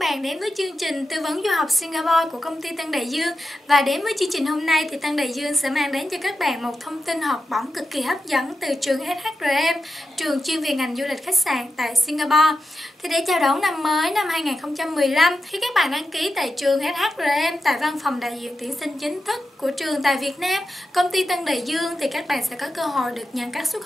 bạn đến với chương trình tư vấn du học Singapore của công ty Tân Đại Dương và đến với chương trình hôm nay thì Tân Đại Dương sẽ mang đến cho các bạn một thông tin học bổng cực kỳ hấp dẫn từ trường SHRM, trường chuyên về ngành du lịch khách sạn tại Singapore. Thì để chào đón năm mới năm 2015, khi các bạn đăng ký tại trường SHRM tại văn phòng đại diện tuyển sinh chính thức của trường tại Việt Nam, công ty Tân Đại Dương thì các bạn sẽ có cơ hội được nhận các suất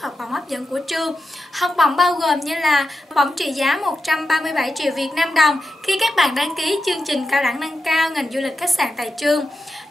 học bổng hấp dẫn của trường. Học bổng bao gồm như là bổng trị giá 137 triệu Việt Nam đồng khi các các bạn đăng ký chương trình cao đẳng nâng cao ngành du lịch khách sạn tại trường.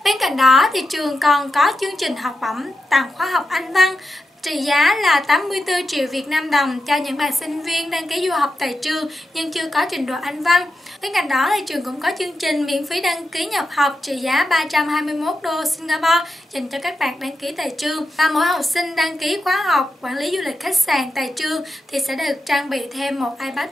Bên cạnh đó thì trường còn có chương trình học bổng tặng khóa học Anh văn trị giá là 84 triệu Việt Nam đồng cho những bạn sinh viên đăng ký du học tại trường nhưng chưa có trình độ Anh văn. Bên cạnh đó thì trường cũng có chương trình miễn phí đăng ký nhập học trị giá 321 đô Singapore dành cho các bạn đăng ký tại trường. Và mỗi học sinh đăng ký khóa học, quản lý du lịch khách sạn tại trường thì sẽ được trang bị thêm một iPad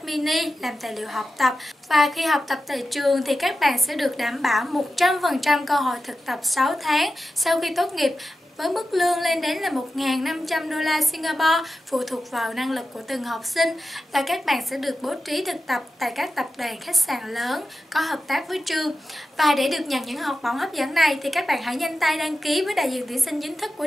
mini làm tài liệu học tập. Và khi học tập tại trường thì các bạn sẽ được đảm bảo 100% cơ hội thực tập 6 tháng sau khi tốt nghiệp với mức lương lên đến là 1.500 đô la Singapore phụ thuộc vào năng lực của từng học sinh và các bạn sẽ được bố trí thực tập tại các tập đoàn khách sạn lớn có hợp tác với trường. Và để được nhận những học bổng hấp dẫn này thì các bạn hãy nhanh tay đăng ký với đại diện tuyển sinh chính thức của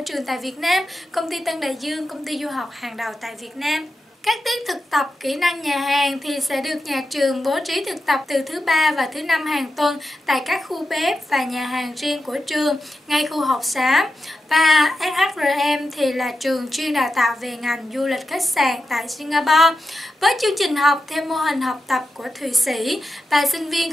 trường tại Việt Nam, công ty Tân Đại Dương, công ty du học hàng đầu tại Việt Nam. Các tiết thực tập kỹ năng nhà hàng thì sẽ được nhà trường bố trí thực tập từ thứ ba và thứ năm hàng tuần tại các khu bếp và nhà hàng riêng của trường, ngay khu học xá. Và SHRM thì là trường chuyên đào tạo về ngành du lịch khách sạn tại Singapore. Với chương trình học theo mô hình học tập của Thụy Sĩ và sinh viên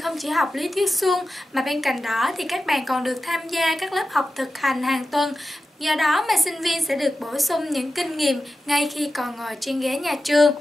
không chỉ học lý thuyết suông, mà bên cạnh đó thì các bạn còn được tham gia các lớp học thực hành hàng tuần Do đó mà sinh viên sẽ được bổ sung những kinh nghiệm ngay khi còn ngồi trên ghế nhà trường.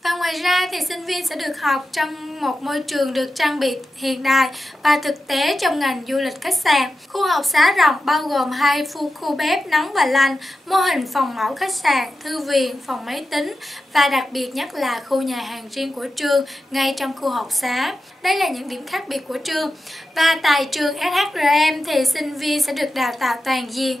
Và ngoài ra thì sinh viên sẽ được học trong một môi trường được trang bị hiện đại và thực tế trong ngành du lịch khách sạn. Khu học xá rộng bao gồm hai khu, khu bếp nóng và lạnh, mô hình phòng mẫu khách sạn, thư viện, phòng máy tính và đặc biệt nhất là khu nhà hàng riêng của trường ngay trong khu học xá. Đây là những điểm khác biệt của trường. Và tại trường SHRM thì sinh viên sẽ được đào tạo toàn diện,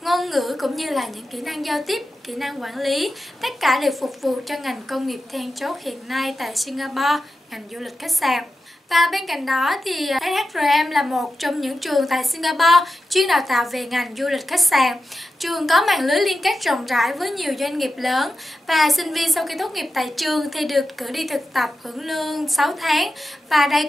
ngôn ngữ cũng như là những kỹ năng giao tiếp kỹ năng quản lý, tất cả đều phục vụ cho ngành công nghiệp then chốt hiện nay tại Singapore, ngành du lịch khách sạn. Và bên cạnh đó thì à, SHRM là một trong những trường tại Singapore chuyên đào tạo về ngành du lịch khách sạn. Trường có mạng lưới liên kết rộng rãi với nhiều doanh nghiệp lớn và sinh viên sau khi tốt nghiệp tại trường thì được cử đi thực tập hưởng lương 6 tháng và đây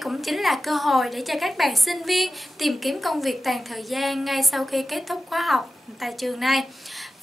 cũng chính là cơ hội để cho các bạn sinh viên tìm kiếm công việc toàn thời gian ngay sau khi kết thúc khóa học tại trường này.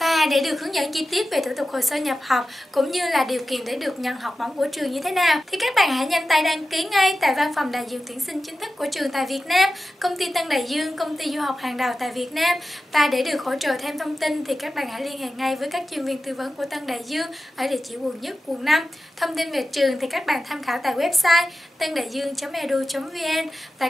Và để được hướng dẫn chi tiết về thủ tục hồ sơ nhập học cũng như là điều kiện để được nhận học bổng của trường như thế nào thì các bạn hãy nhanh tay đăng ký ngay tại văn phòng đại diện tuyển sinh chính thức của trường tại Việt Nam, công ty Tân Đại Dương, công ty du học hàng đầu tại Việt Nam. Và để được hỗ trợ thêm thông tin thì các bạn hãy liên hệ ngay với các chuyên viên tư vấn của Tân Đại Dương ở địa chỉ quận nhất, quận 5. Thông tin về trường thì các bạn tham khảo tại website tân đại dương.edu.vn và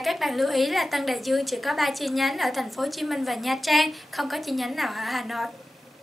các bạn lưu ý là Tân Đại Dương chỉ có 3 chi nhánh ở thành phố Hồ Chí Minh và Nha Trang, không có chi nhánh nào ở Hà Nội.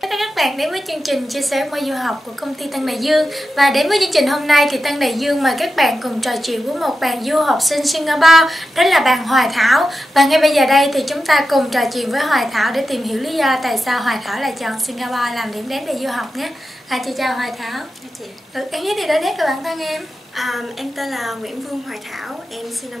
Cả các bạn đến với chương trình chia sẻ qua du học của công ty Tân Đại Dương. Và đến với chương trình hôm nay thì Tân Đại Dương mời các bạn cùng trò chuyện với một bạn du học sinh Singapore Đó là bạn Hoài Thảo. Và ngay bây giờ đây thì chúng ta cùng trò chuyện với Hoài Thảo để tìm hiểu lý do tại sao Hoài Thảo lại chọn Singapore làm điểm đến để du học nhé. À chị chào Hoài Thảo. Chào chị. Được em giới thiệu đôi nét của bản thân em. À, Em tên là Nguyễn Vương Hoài Thảo Em sinh năm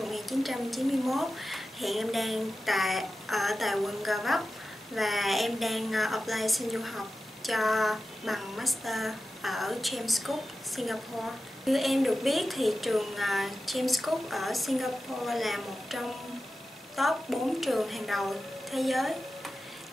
1991 Hiện em đang tại ở tại quận Gò Vấp và em đang ờ, apply xin du học cho bằng master ở James Cook, Singapore. Như em được biết thì trường ờ, James Cook ở Singapore là một trong top 4 trường hàng đầu thế giới.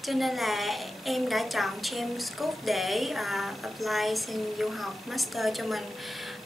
Cho nên là em đã chọn James Cook để uh, apply xin du học master cho mình.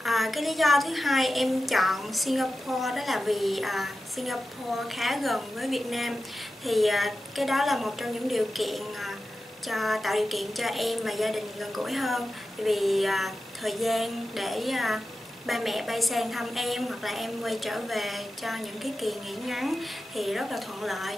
À, cái lý do thứ hai em chọn Singapore đó là vì à, Singapore khá gần với Việt Nam. Thì à, cái đó là một trong những điều kiện à, cho tạo điều kiện cho em và gia đình gần gũi hơn. Vì à, thời gian để à, ba mẹ bay sang thăm em hoặc là em quay trở về cho những cái kỳ nghỉ ngắn thì rất là thuận lợi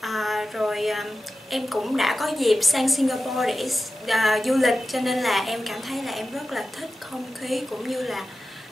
à, rồi à, em cũng đã có dịp sang Singapore để à, du lịch cho nên là em cảm thấy là em rất là thích không khí cũng như là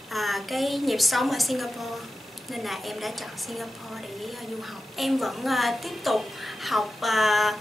à, cái nhịp sống ở Singapore. Nên là em đã chọn Singapore để à, du học. Em vẫn à, tiếp tục học à,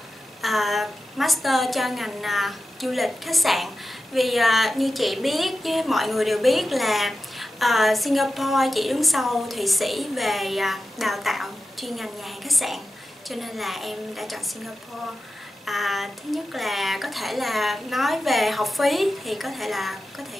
à, master cho ngành à, du lịch khách sạn. Vì à, như chị biết với mọi người đều biết là à, Singapore chỉ đứng sau Thụy Sĩ về à, đào tạo chuyên ngành nhà hàng khách sạn cho nên là em đã chọn Singapore. À, thứ nhất là có thể là nói về học phí thì có thể là có thể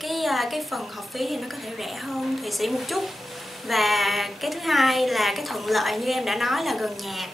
cái cái phần học phí thì nó có thể rẻ hơn Thụy Sĩ một chút. Và cái thứ hai là cái thuận lợi như em đã nói là gần nhà.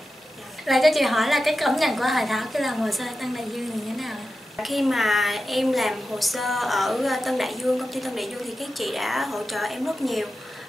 Lại cho chị hỏi là cái cảm nhận của Hải Thảo khi làm hồ sơ Tân Đại Dương thì như thế nào khi mà em làm hồ sơ ở Tân Đại Dương công ty Tân Đại Dương thì các chị đã hỗ trợ em rất nhiều.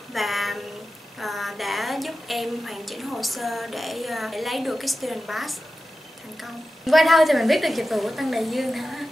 Và đã giúp em hoàn chỉnh hồ sơ để, uh, để lấy được cái student pass thành công. Qua đâu thì mình biết được dịch vụ của Tân Đại Dương hả?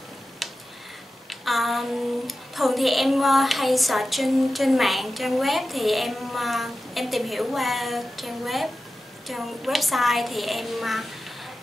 Um, thường thì em uh, hay search trên trên mạng trang web thì em uh, em tìm hiểu qua trang web trang website thì em uh,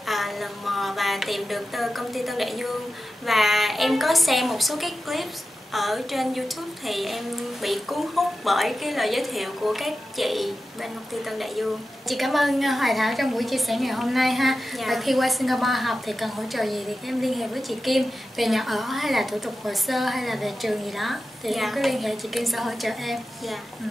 à, lần mò và tìm được công ty Tân Đại Dương và em có xem một số cái clip ở trên YouTube thì em bị cuốn hút bởi cái lời giới thiệu của các chị bên công ty Tân Đại Dương. Chị cảm ơn Hoài Thảo trong buổi chia sẻ ngày hôm nay ha. Dạ. Và khi qua Singapore học thì cần hỗ trợ gì thì em liên hệ với chị Kim về nhà ở hay là thủ tục hồ sơ hay là về trường gì đó thì dạ. em cứ liên hệ chị Kim sẽ hỗ trợ em. Dạ. Ừ,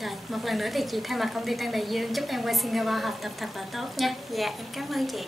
rồi một lần nữa thì chị thay mặt công ty Tân Đại Dương chúc em qua Singapore học tập thật là tốt nha. Dạ em cảm ơn chị.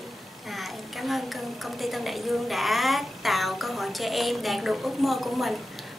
À, em cảm ơn công ty Tân Đại Dương đã tạo cơ hội cho em đạt được ước mơ của mình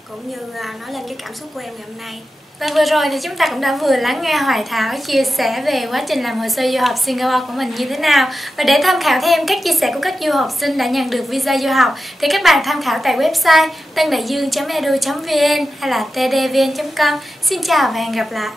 cũng như à, nói lên cái cảm xúc của em ngày hôm nay. Và vừa rồi thì chúng ta cũng đã vừa lắng nghe Hoài Thảo chia sẻ về quá trình làm hồ sơ du học Singapore của mình như thế nào. Và để tham khảo thêm các chia sẻ của các du học sinh đã nhận được visa du học, thì các bạn tham khảo tại website tandaiduong.edu.vn hay là tdvn.com. Xin chào và hẹn gặp lại.